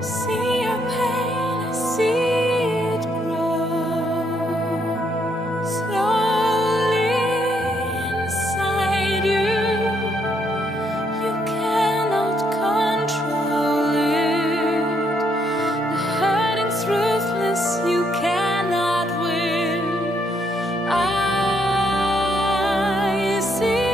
See